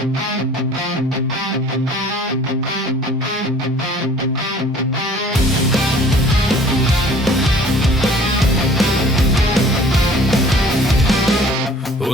У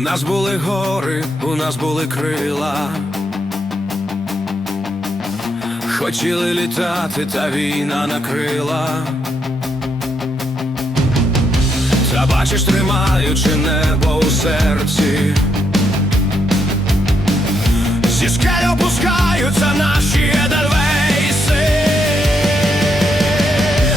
нас були гори, у нас були крила. Хотіли літати, та війна накрила. Та бачиш, тримаючи небо у серці. Зі скель опускаються наші едельвейси.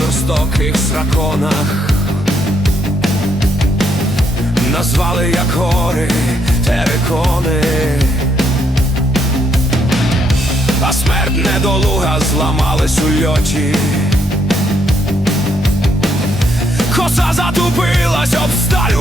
Жорстоких сраконах, назвали як гори терикони, а смерть недолуга зламалась у льоті. Коса затупилась об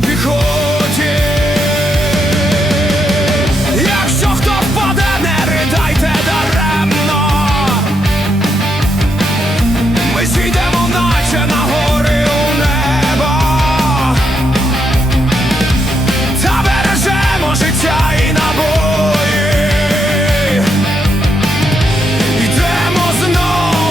піхоті.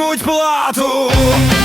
матимуть плату.